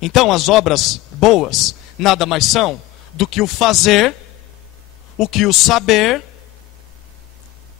então as obras boas nada mais são do que o fazer, o que o saber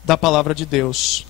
da palavra de Deus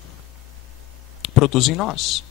produz em nós.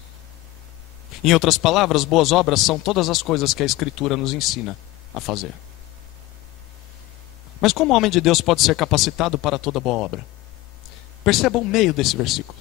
Em outras palavras, boas obras são todas as coisas que a Escritura nos ensina a fazer. Mas como o homem de Deus pode ser capacitado para toda boa obra? Perceba o meio desse versículo.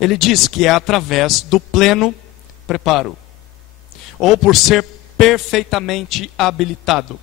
Ele diz que é através do pleno preparo, ou por ser perfeitamente habilitado.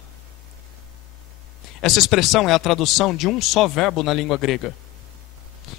Essa expressão é a tradução de um só verbo na língua grega,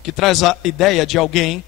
que traz a ideia de alguém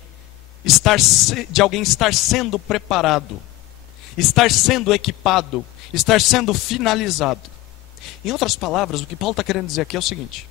estar de alguém estar sendo preparado, estar sendo equipado, estar sendo finalizado. Em outras palavras, o que Paulo está querendo dizer aqui é o seguinte: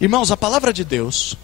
Irmãos, a palavra de Deus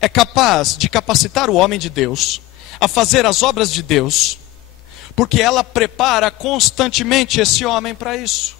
é capaz de capacitar o homem de Deus a fazer as obras de Deus, porque ela prepara constantemente esse homem para isso.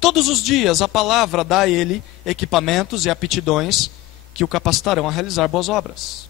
Todos os dias a palavra dá a ele equipamentos e aptidões que o capacitarão a realizar boas obras.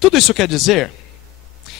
Tudo isso quer dizer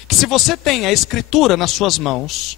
que se você tem a Escritura nas suas mãos,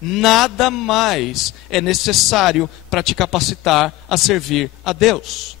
nada mais é necessário para te capacitar a servir a Deus.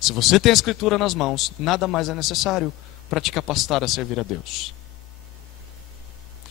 Se você tem a Escritura nas mãos, nada mais é necessário para te capacitar a servir a Deus.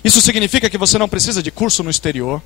Isso significa que você não precisa de curso no exterior,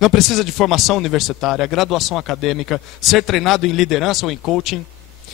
não precisa de formação universitária, graduação acadêmica, ser treinado em liderança ou em coaching,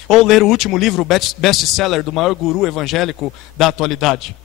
ou ler o último livro best-seller do maior guru evangélico da atualidade.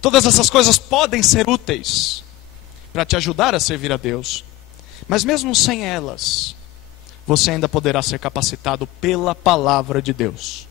Todas essas coisas podem ser úteis para te ajudar a servir a Deus, mas mesmo sem elas, você ainda poderá ser capacitado pela palavra de Deus.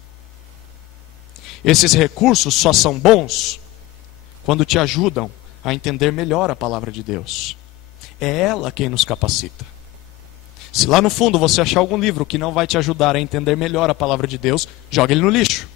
Esses recursos só são bons quando te ajudam a entender melhor a palavra de Deus. É ela quem nos capacita. Se lá no fundo você achar algum livro que não vai te ajudar a entender melhor a palavra de Deus, joga ele no lixo.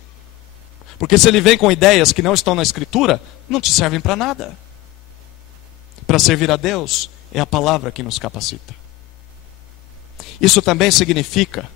Porque se ele vem com ideias que não estão na Escritura, não te servem para nada. Para servir a Deus, é a palavra que nos capacita. Isso também significa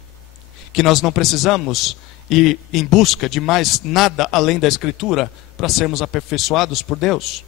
que nós não precisamos ir em busca de mais nada além da Escritura para sermos aperfeiçoados por Deus.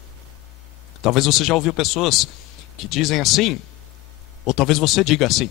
Talvez você já ouviu pessoas que dizem assim, ou talvez você diga assim.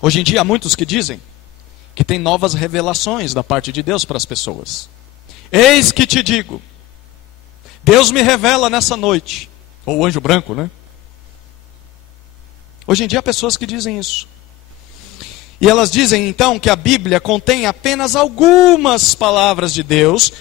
Hoje em dia há muitos que dizem que tem novas revelações da parte de Deus para as pessoas. Eis que te digo, Deus me revela nessa noite, ou o anjo branco, né? Hoje em dia há pessoas que dizem isso. E elas dizem então que a Bíblia contém apenas algumas palavras de Deus,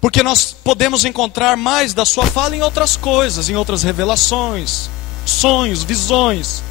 porque nós podemos encontrar mais da sua fala em outras coisas, em outras revelações, sonhos, visões.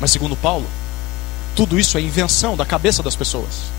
Mas segundo Paulo, tudo isso é invenção da cabeça das pessoas.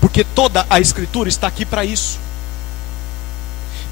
Porque toda a escritura está aqui para isso.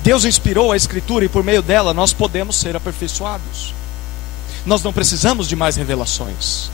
Deus inspirou a escritura e por meio dela nós podemos ser aperfeiçoados. Nós não precisamos de mais revelações.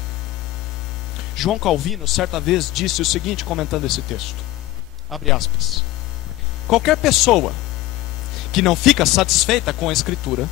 João Calvino, certa vez, disse o seguinte, comentando esse texto: abre aspas. Qualquer pessoa que não fica satisfeita com a Escritura,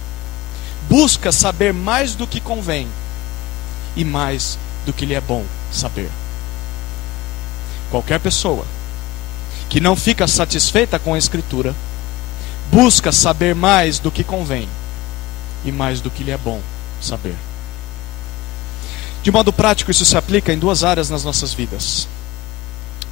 busca saber mais do que convém e mais do que lhe é bom saber. Qualquer pessoa que não fica satisfeita com a Escritura, busca saber mais do que convém e mais do que lhe é bom saber. De modo prático, isso se aplica em duas áreas nas nossas vidas.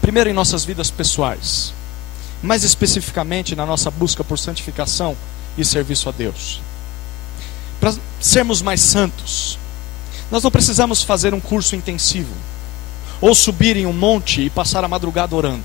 Primeiro, em nossas vidas pessoais, mais especificamente na nossa busca por santificação e serviço a Deus. Para sermos mais santos, nós não precisamos fazer um curso intensivo, ou subir em um monte e passar a madrugada orando.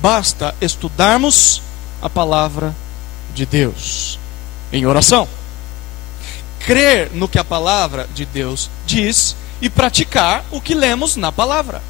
Basta estudarmos a palavra de Deus em oração crer no que a palavra de Deus diz e praticar o que lemos na palavra.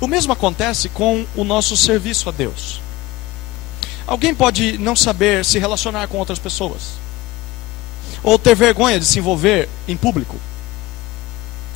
O mesmo acontece com o nosso serviço a Deus. Alguém pode não saber se relacionar com outras pessoas, ou ter vergonha de se envolver em público,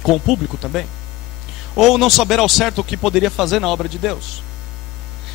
com o público também, ou não saber ao certo o que poderia fazer na obra de Deus.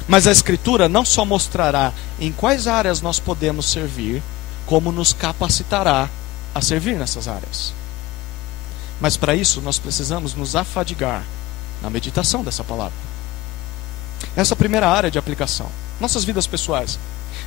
Mas a Escritura não só mostrará em quais áreas nós podemos servir, como nos capacitará a servir nessas áreas. Mas para isso nós precisamos nos afadigar na meditação dessa palavra. Essa é a primeira área de aplicação, nossas vidas pessoais.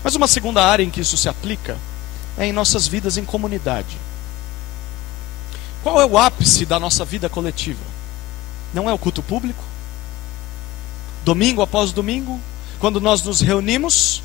Mas uma segunda área em que isso se aplica é em nossas vidas em comunidade. Qual é o ápice da nossa vida coletiva? Não é o culto público? Domingo após domingo, quando nós nos reunimos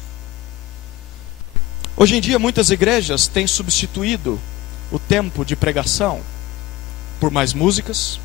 Hoje em dia, muitas igrejas têm substituído o tempo de pregação por mais músicas,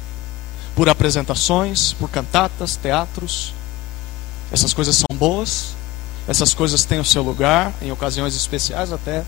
por apresentações, por cantatas, teatros. Essas coisas são boas, essas coisas têm o seu lugar, em ocasiões especiais até,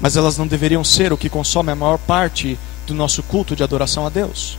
mas elas não deveriam ser o que consome a maior parte do nosso culto de adoração a Deus.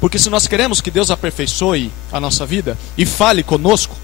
Porque se nós queremos que Deus aperfeiçoe a nossa vida e fale conosco,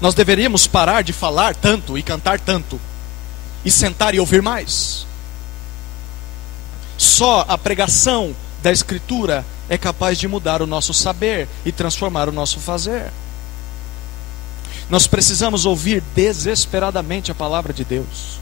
nós deveríamos parar de falar tanto e cantar tanto e sentar e ouvir mais. Só a pregação da Escritura é capaz de mudar o nosso saber e transformar o nosso fazer. Nós precisamos ouvir desesperadamente a palavra de Deus.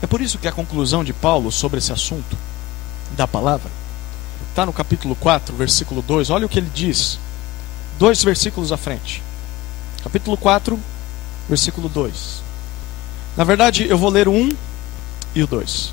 É por isso que a conclusão de Paulo sobre esse assunto da palavra está no capítulo 4, versículo 2. Olha o que ele diz dois versículos à frente. Capítulo 4, versículo 2. Na verdade, eu vou ler o 1 e o 2.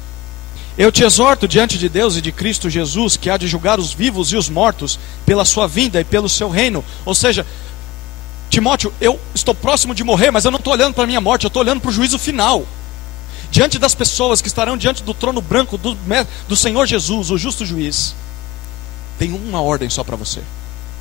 Eu te exorto diante de Deus e de Cristo Jesus, que há de julgar os vivos e os mortos pela sua vinda e pelo seu reino. Ou seja, Timóteo, eu estou próximo de morrer, mas eu não estou olhando para a minha morte, eu estou olhando para o juízo final. Diante das pessoas que estarão diante do trono branco do, do Senhor Jesus, o justo juiz, tem uma ordem só para você.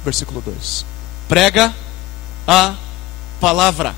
Versículo 2: Prega a palavra.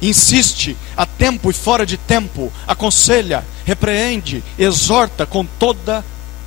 Insiste a tempo e fora de tempo, aconselha, repreende, exorta com toda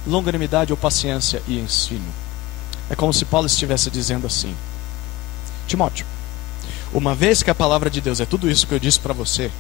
longanimidade ou paciência e ensino. É como se Paulo estivesse dizendo assim: Timóteo, uma vez que a palavra de Deus é tudo isso que eu disse para você,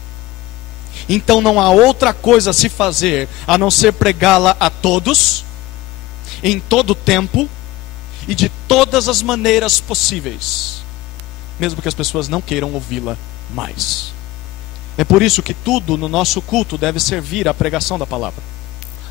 então não há outra coisa a se fazer a não ser pregá-la a todos, em todo tempo e de todas as maneiras possíveis, mesmo que as pessoas não queiram ouvi-la mais. É por isso que tudo no nosso culto deve servir à pregação da palavra.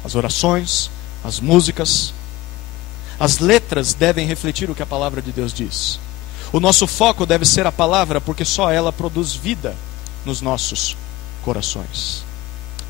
As orações, as músicas, as letras devem refletir o que a palavra de Deus diz. O nosso foco deve ser a palavra, porque só ela produz vida nos nossos corações.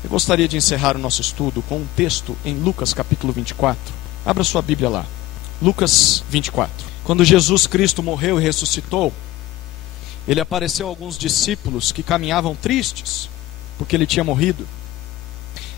Eu gostaria de encerrar o nosso estudo com um texto em Lucas capítulo 24. Abra sua Bíblia lá. Lucas 24. Quando Jesus Cristo morreu e ressuscitou, ele apareceu a alguns discípulos que caminhavam tristes, porque ele tinha morrido.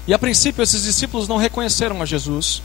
E a princípio esses discípulos não reconheceram a Jesus.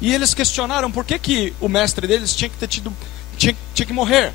E eles questionaram por que, que o mestre deles tinha que ter tido tinha, tinha que morrer.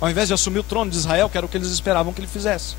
Ao invés de assumir o trono de Israel, que era o que eles esperavam que ele fizesse.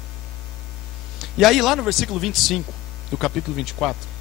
E aí, lá no versículo 25 do capítulo 24,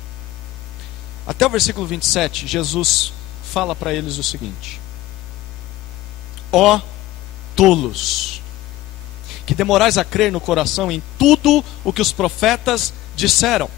até o versículo 27, Jesus fala para eles o seguinte: Ó tolos, que demorais a crer no coração em tudo o que os profetas disseram.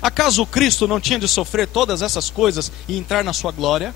Acaso o Cristo não tinha de sofrer todas essas coisas e entrar na sua glória?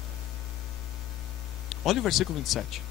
Olha o versículo 27.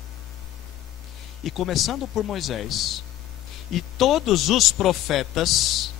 E começando por Moisés e todos os profetas,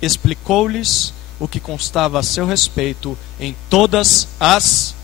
explicou-lhes o que constava a seu respeito em todas as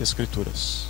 Escrituras.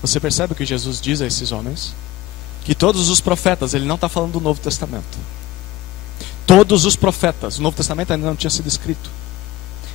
Você percebe o que Jesus diz a esses homens? Que todos os profetas, ele não está falando do Novo Testamento. Todos os profetas, o Novo Testamento ainda não tinha sido escrito.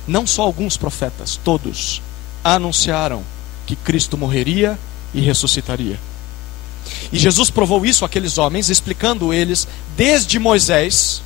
Não só alguns profetas, todos anunciaram que Cristo morreria e ressuscitaria. E Jesus provou isso àqueles homens, explicando eles desde Moisés.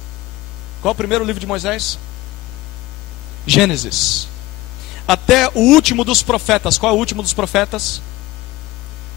Qual é o primeiro livro de Moisés? Gênesis. Até o último dos profetas. Qual é o último dos profetas?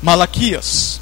Malaquias.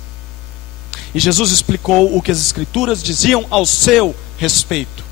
E Jesus explicou o que as Escrituras diziam ao seu respeito.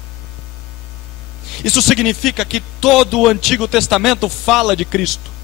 Isso significa que todo o Antigo Testamento fala de Cristo.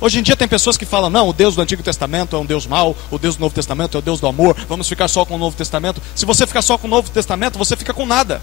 Hoje em dia tem pessoas que falam: não, o Deus do Antigo Testamento é um Deus mau, o Deus do Novo Testamento é o Deus do amor, vamos ficar só com o Novo Testamento. Se você ficar só com o Novo Testamento, você fica com nada.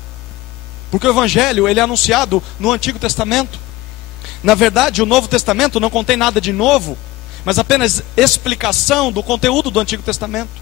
Porque o Evangelho ele é anunciado no Antigo Testamento. Na verdade, o Novo Testamento não contém nada de novo, mas apenas explicação do conteúdo do Antigo Testamento.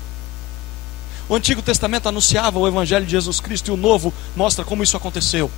O Antigo Testamento anunciava o Evangelho de Jesus Cristo e o Novo mostra como isso aconteceu.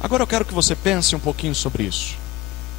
Agora eu quero que você pense um pouquinho sobre isso.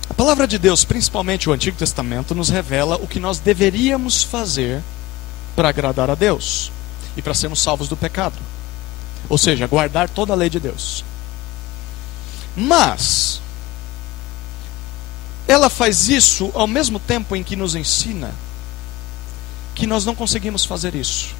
A palavra de Deus, principalmente o Antigo Testamento, nos revela o que nós deveríamos fazer para agradar a Deus e para sermos salvos do pecado. Ou seja, guardar toda a lei de Deus. Mas, ela faz isso ao mesmo tempo em que nos ensina que nós não conseguimos fazer isso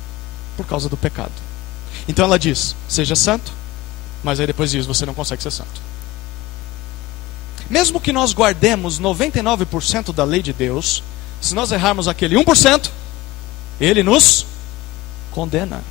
por causa do pecado. Então ela diz: seja santo, mas aí depois diz: você não consegue ser santo. Mesmo que nós guardemos 99% da lei de Deus, se nós errarmos aquele 1%, ele nos condena.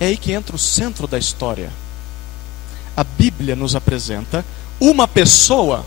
É aí que entra o centro da história. A Bíblia nos apresenta uma pessoa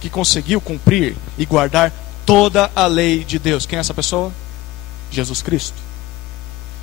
que conseguiu cumprir e guardar toda a lei de Deus. Quem é essa pessoa? Jesus Cristo.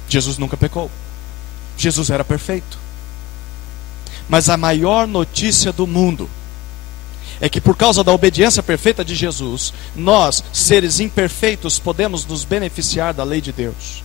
Jesus nunca pecou. Jesus era perfeito. Mas a maior notícia do mundo é que por causa da obediência perfeita de Jesus, nós, seres imperfeitos, podemos nos beneficiar da lei de Deus.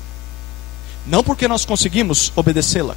Não porque nós conseguimos obedecê-la,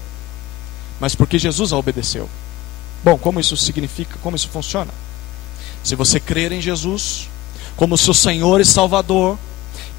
mas porque Jesus a obedeceu. Bom, como isso significa, como isso funciona? Se você crer em Jesus, como seu Senhor e Salvador,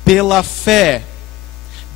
pela fé,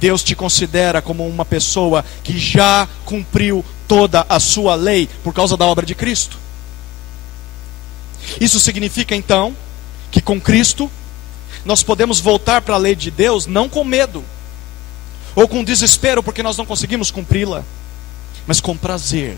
Deus te considera como uma pessoa que já cumpriu toda a sua lei por causa da obra de Cristo. Isso significa então que com Cristo nós podemos voltar para a lei de Deus não com medo ou com desespero porque nós não conseguimos cumpri-la, mas com prazer.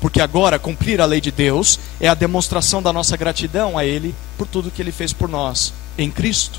Porque agora cumprir a lei de Deus é a demonstração da nossa gratidão a Ele por tudo que Ele fez por nós em Cristo.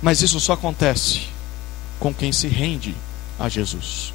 Mas isso só acontece com quem se rende a Jesus.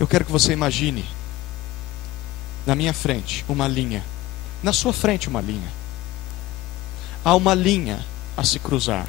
Eu quero que você imagine na minha frente uma linha, na sua frente uma linha. Há uma linha a se cruzar.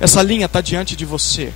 Essa linha está diante de você.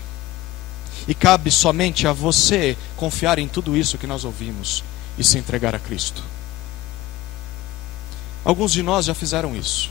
E cabe somente a você confiar em tudo isso que nós ouvimos e se entregar a Cristo. Alguns de nós já fizeram isso.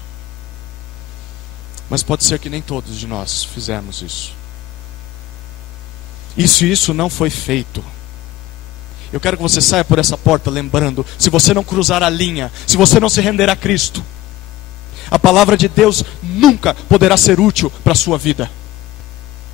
Mas pode ser que nem todos de nós fizemos isso. E se isso não foi feito, eu quero que você saia por essa porta lembrando: se você não cruzar a linha, se você não se render a Cristo, a palavra de Deus nunca poderá ser útil para a sua vida.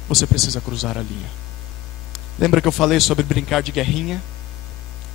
Você precisa cruzar a linha. Lembra que eu falei sobre brincar de guerrinha?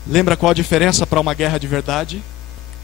Lembra qual a diferença para uma guerra de verdade?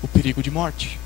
O perigo de morte.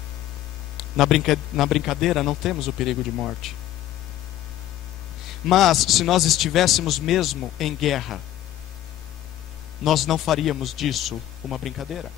Na, brinca... na brincadeira não temos o perigo de morte. Mas se nós estivéssemos mesmo em guerra, nós não faríamos disso uma brincadeira.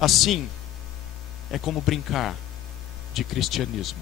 Assim, é como brincar de cristianismo.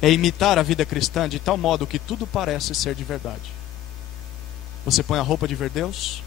É imitar a vida cristã de tal modo que tudo parece ser de verdade. Você põe a roupa de ver Deus,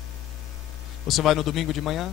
você vai no domingo de manhã,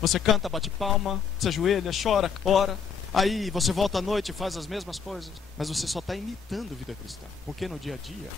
você canta, bate palma, se ajoelha, chora, ora. Aí você volta à noite e faz as mesmas coisas. Mas você só está imitando a vida cristã. Porque no dia a dia,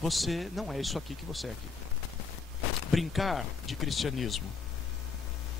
você não é isso aqui que você é aqui. Brincar de cristianismo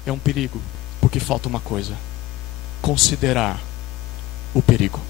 é um perigo. Porque falta uma coisa: considerar o perigo.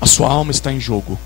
A sua alma está em jogo.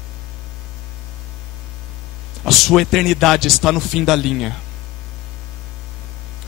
A sua eternidade está no fim da linha.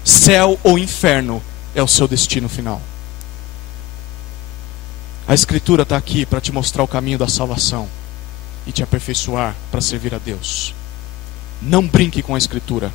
Céu ou inferno é o seu destino final. A Escritura está aqui para te mostrar o caminho da salvação e te aperfeiçoar para servir a Deus. Não brinque com a Escritura,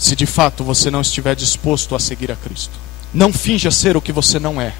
se de fato você não estiver disposto a seguir a Cristo. Não finja ser o que você não é,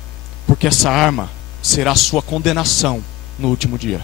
porque essa arma será a sua condenação no último dia.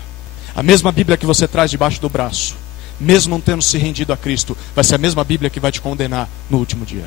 A mesma Bíblia que você traz debaixo do braço mesmo não tendo se rendido a Cristo, vai ser a mesma Bíblia que vai te condenar no último dia.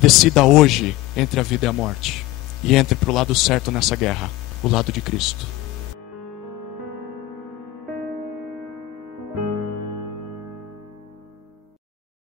Decida hoje entre a vida e a morte. E entre para o lado certo nessa guerra o lado de Cristo.